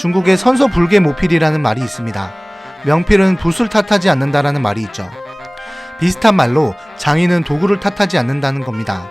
중국에 선서 불계 모필이라는 말이 있습니다. 명필은 붓을 탓하지 않는다라는 말이 있죠. 비슷한 말로 장인은 도구를 탓하지 않는다는 겁니다.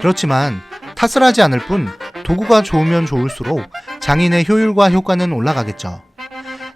그렇지만 탓을 하지 않을 뿐 도구가 좋으면 좋을수록 장인의 효율과 효과는 올라가겠죠.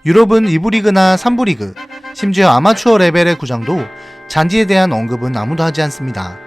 유럽은 2부 리그나 3부 리그, 심지어 아마추어 레벨의 구장도 잔디에 대한 언급은 아무도 하지 않습니다.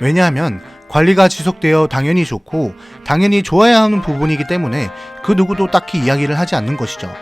왜냐하면 관리가 지속되어 당연히 좋고 당연히 좋아야 하는 부분이기 때문에 그 누구도 딱히 이야기를 하지 않는 것이죠.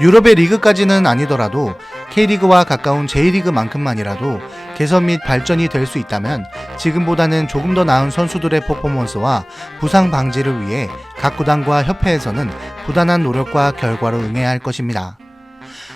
유럽의 리그까지는 아니더라도 K리그와 가까운 J리그만큼만이라도 개선 및 발전이 될 수 있다면 지금보다는 조금 더 나은 선수들의 퍼포먼스와 부상 방지를 위해 각 구단과 협회에서는 부단한 노력과 결과로 응해야 할 것입니다.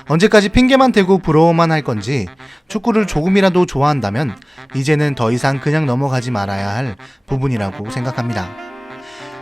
언제까지 핑계만 대고 부러워만 할 건지 축구를 조금이라도 좋아한다면 이제는 더 이상 그냥 넘어가지 말아야 할 부분이라고 생각합니다.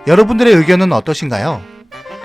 여러분들의 의견은 어떠신가요?